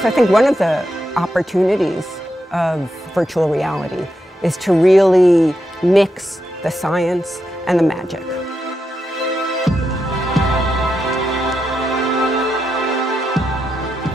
So I think one of the opportunities of virtual reality is to really mix the science and the magic.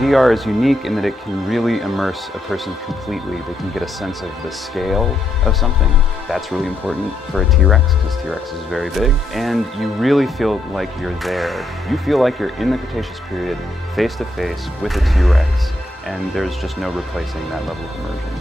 VR is unique in that it can really immerse a person completely. They can get a sense of the scale of something. That's really important for a T-Rex because T-Rex is very big. And you really feel like you're there. You feel like you're in the Cretaceous period, face to face with a T-Rex. And there's just no replacing that level of immersion.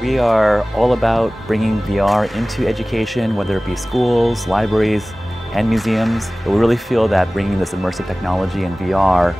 We are all about bringing VR into education, whether it be schools, libraries, and museums. But we really feel that bringing this immersive technology and VR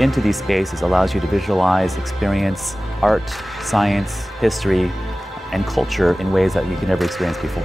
into these spaces allows you to visualize, experience art, science, history, and culture in ways that you can never experience before.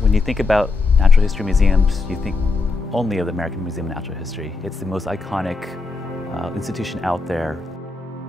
When you think about natural history museums, you think only of the American Museum of Natural History. It's the most iconic uh, institution out there.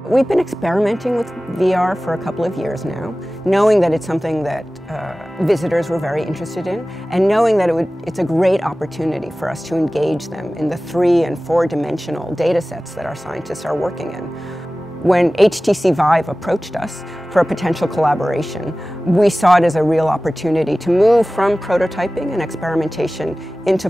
We've been experimenting with VR for a couple of years now, knowing that it's something that uh, visitors were very interested in, and knowing that it would, it's a great opportunity for us to engage them in the three and four dimensional data sets that our scientists are working in. When HTC Vive approached us for a potential collaboration, we saw it as a real opportunity to move from prototyping and experimentation into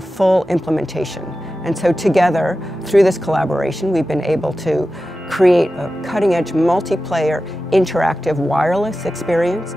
full implementation. And so together, through this collaboration, we've been able to create a cutting-edge multiplayer interactive wireless experience.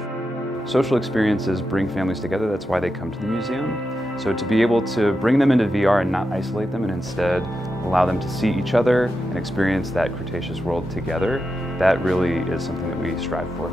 Social experiences bring families together, that's why they come to the museum. So to be able to bring them into VR and not isolate them and instead allow them to see each other and experience that Cretaceous world together, that really is something that we strive for.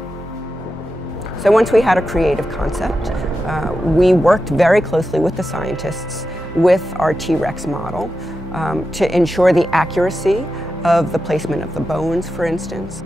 So once we had a creative concept, uh, we worked very closely with the scientists with our T-Rex model um, to ensure the accuracy of the placement of the bones, for instance.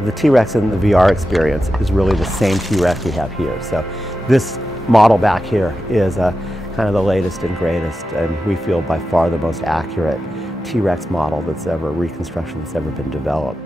The T-Rex in the VR experience is really the same T-Rex we have here. So this model back here is uh, kind of the latest and greatest, and we feel by far the most accurate T-Rex model that's ever, reconstruction that's ever been developed.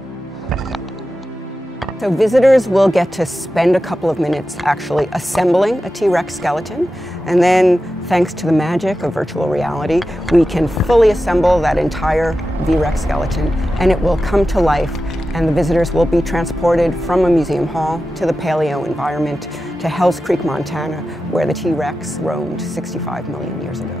So visitors will get to spend a couple of minutes actually assembling a T-Rex skeleton and then thanks to the magic of virtual reality we can fully assemble that entire T-Rex skeleton and it will come to life and the visitors will be transported from a museum hall to the paleo environment to Hells Creek, Montana, where the T-Rex roamed 65 million years ago.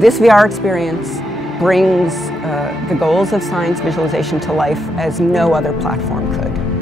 This VR experience brings uh, the goals of science visualization to life as no other platform could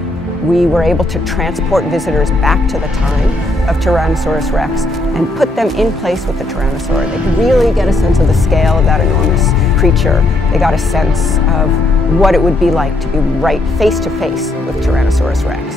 we were able to transport visitors back to the time of Tyrannosaurus rex and put them in place with the Tyrannosaur. They could really get a sense of the scale of that enormous creature. They got a sense of what it would be like to be right face to face with Tyrannosaurus rex.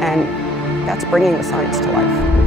And that's bringing the science to life.